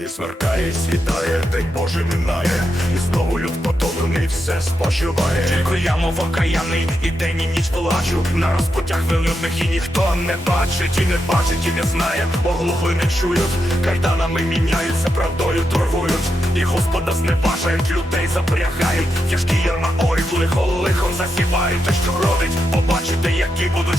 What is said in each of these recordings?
І смеркає, світає, день Божий минає, і знову люд потолений все спочиває. Тільки я, мов окаянний, і день і ніч плачу. На розпуттях вилюдних і ніхто не бачить, і не бачить, і не знає, оглухли не чують, кайданами міняються, правдою торгують, і Господа зневажають, людей запрягають, тяжкі ярма ой, лихо лихом засівають, те, що родить, побачите, які будуть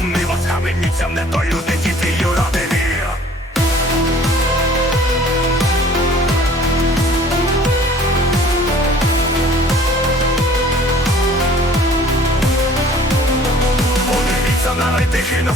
жнива, схаменіться не до люди,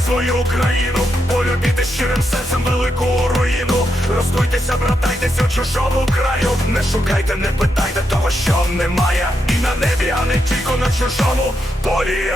свою Україну, полюбіте щирим серцем велику руїну. Розкуйтеся, братайтеся у чужому краю. Не шукайте, не питайте того, що немає. І на небі, а не тільки на чужому полі.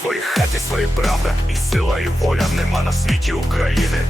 Свої хати, свої правда, і сила, і воля нема на світі України.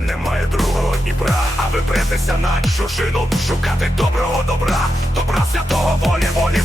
Немає другого Дніпра, а ви бретеся на чужину, шукати доброго добра, добра святого волі, волі,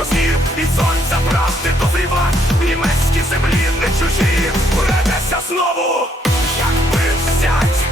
незрящих хречкосів, і сонця правди дозріва, німецькі землі не чужі, бретеся знову, якби взять,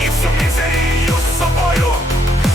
і всю мізерію з собою,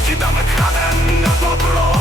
кидами краде на добро,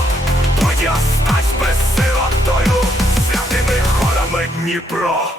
тоді остать безсилотою, святими хорами Дніпро.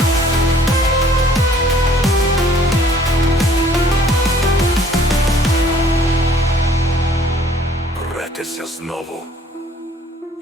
Бретеся знову,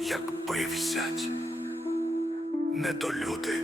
якби взять недолюди,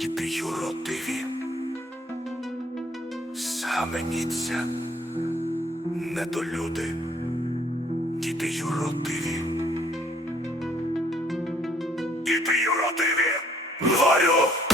діти юродиві, саменіться, недолюди, діти юродиві, діти юродиві, говорю.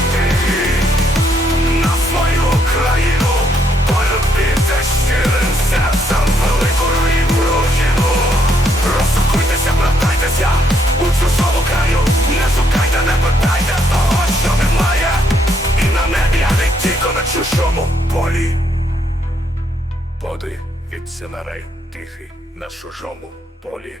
Подивіться на рай тихий на чужому полі.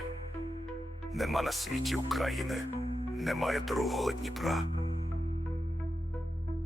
Нема на світі України, немає другого Дніпра.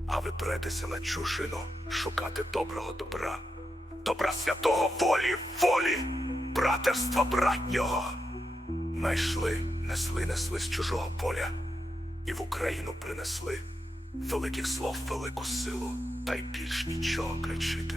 А ви бретеся на чужину шукати доброго добра, добра святого волі, волі, братерства братнього. Найшли, несли, несли з чужого поля, і в Україну принесли великих слов, велику силу, та й більш нічого кричити,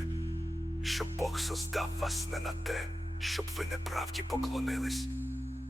щоб Бог создав вас не на те, щоб ви неправді поклонились,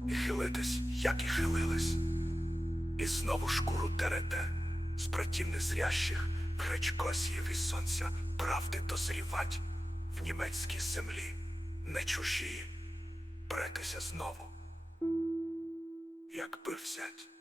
і хилитесь, як і хилились. І знову шкуру терете, з братів незрящих, кречкосіїв і сонця правди дозрівать в німецькій землі, не чужі, бретеся знову, якби взять.